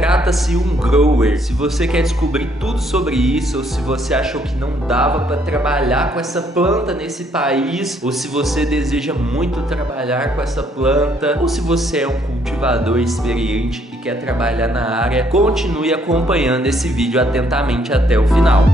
contrata-se um grower. Se você quer descobrir tudo sobre isso, ou se você achou que não dava para trabalhar com essa planta nesse país, ou se você deseja muito trabalhar com essa planta, ou se você é um cultivador experiente e quer trabalhar na área, continue acompanhando esse vídeo atentamente até o final.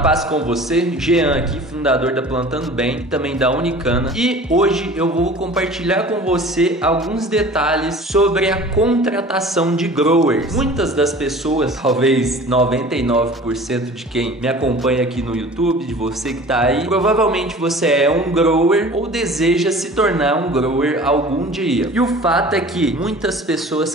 Paz com você? Jean aqui, fundador da Plantando Bem também da Unicana. E hoje eu vou compartilhar com você alguns detalhes sobre a contratação de growers. Muitas das pessoas, talvez 99% de quem me acompanha aqui no YouTube, de você que tá aí, provavelmente você é um grower ou deseja se tornar um grower algum dia. E o fato é que muitas pessoas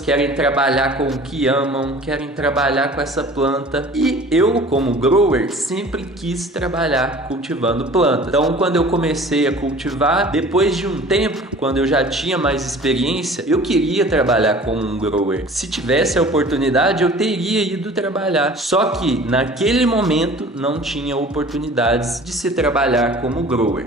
querem trabalhar com o que amam, querem trabalhar com essa planta e eu, como grower, sempre quis trabalhar cultivando plantas. Então, quando eu comecei a cultivar, depois de um tempo, quando eu já tinha mais experiência, eu queria trabalhar como um grower. Se tivesse a oportunidade, eu teria ido trabalhar. Só que naquele momento não tinha oportunidades de se trabalhar como grower.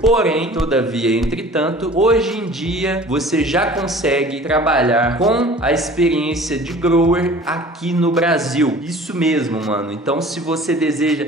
Porém, todavia, entretanto, hoje em dia você já consegue trabalhar com a experiência de grower aqui no Brasil. Isso mesmo, mano. Então, se você deseja deseja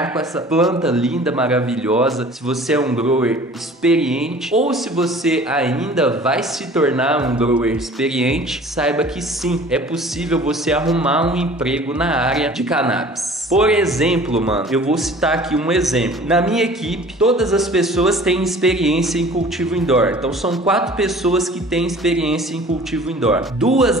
com essa planta linda, maravilhosa, se você é um grower experiente ou se você ainda vai se tornar um grower experiente, saiba que sim, é possível você arrumar um emprego na área de cannabis. Por exemplo, mano, eu vou citar aqui um exemplo. Na minha equipe, todas as pessoas têm experiência em cultivo indoor. Então são quatro pessoas que têm experiência em cultivo indoor. Duas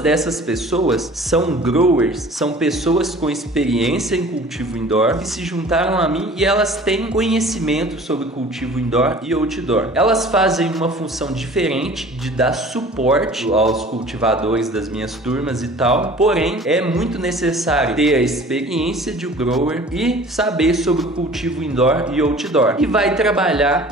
dessas pessoas são growers, são pessoas com experiência em cultivo indoor que se juntaram a mim e elas têm conhecimento sobre cultivo indoor e outdoor. Elas fazem uma função diferente de dar suporte aos cultivadores das minhas turmas e tal, porém é muito necessário ter a experiência de um grower e saber sobre cultivo indoor e outdoor. E vai trabalhar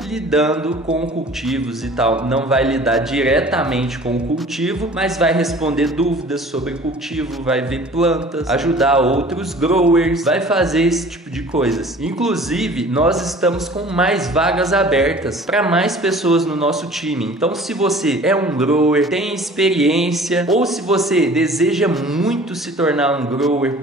lidando com cultivos e tal. Não vai lidar diretamente com o cultivo, mas vai responder dúvidas sobre cultivo, vai ver plantas, ajudar outros growers, vai fazer esse tipo de coisas. Inclusive, nós estamos com mais vagas abertas para mais pessoas no nosso time. Então, se você é um grower, tem experiência ou se você deseja muito se tornar um grower,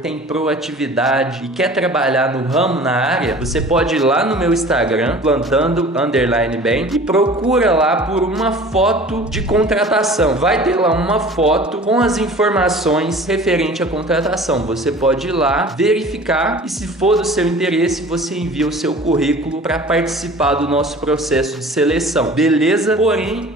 tem proatividade e quer trabalhar no ramo na área, você pode ir lá no meu Instagram, plantando underline bem e procura lá por uma foto de contratação. Vai ter lá uma foto com as informações referente à contratação. Você pode ir lá verificar e se for do seu interesse, você envia o seu currículo para participar do nosso processo de seleção. Beleza? Porém,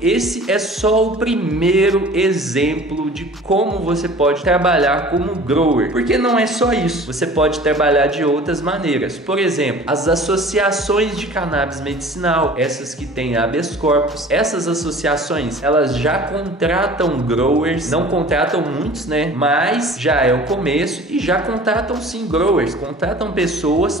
esse é só o primeiro exemplo de como você pode trabalhar como grower. Porque não é só isso. Você pode trabalhar de outras maneiras. Por exemplo, as associações de cannabis medicinal, essas que têm habeas corpus, essas associações, elas já contratam growers, não contratam muitos, né? Mas já é o começo e já contratam sim growers, contratam contratam pessoas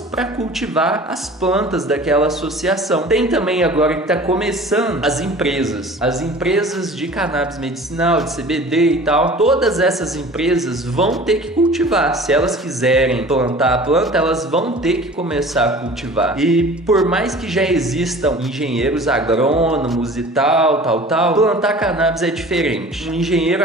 para cultivar as plantas daquela associação. Tem também agora que está começando as empresas, as empresas de cannabis medicinal, de CBD e tal. Todas essas empresas vão ter que cultivar. Se elas quiserem plantar a planta, elas vão ter que começar a cultivar. E por mais que já existam engenheiros agrônomos e tal, tal, tal, plantar cannabis é diferente. Um engenheiro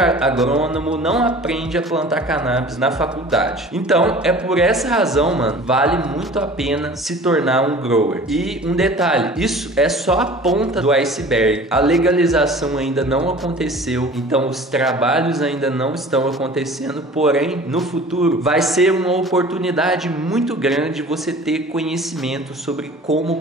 agrônomo não aprende a plantar cannabis na faculdade. Então, é por essa razão, mano, vale muito a pena se tornar um grower. E um detalhe, isso é só a ponta do iceberg. A legalização ainda não aconteceu, então os trabalhos ainda não estão acontecendo, porém no futuro vai ser uma oportunidade muito grande você ter conhecimento sobre como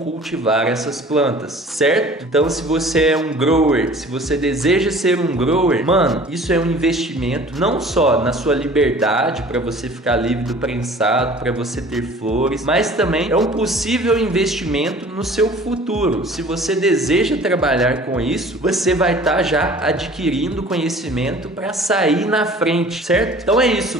cultivar essas plantas, certo? Então se você é um grower, se você deseja ser um grower, mano, isso é um investimento não só na sua liberdade para você ficar livre do prensado, para você ter flores, mas também é um possível investimento no seu futuro. Se você deseja trabalhar com isso, você vai estar tá já adquirindo conhecimento para sair na frente, certo? Então é isso,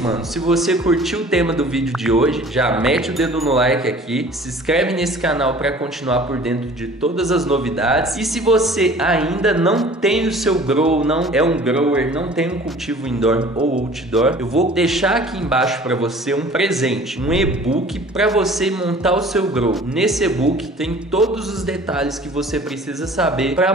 mano. Se você curtiu o tema do vídeo de hoje, já mete o dedo no like aqui, se inscreve nesse canal para continuar por dentro de todas as novidades. E se você ainda não tem o seu grow, não é um grower, não tem um cultivo indoor ou outdoor, eu vou deixar aqui embaixo para você um presente, um e-book para você montar o seu grow. Nesse e-book tem todos os detalhes que você precisa saber para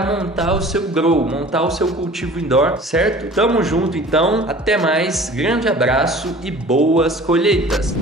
montar o seu grow, montar o seu cultivo indoor, certo? Tamo junto então, até mais, grande abraço e boas colheitas!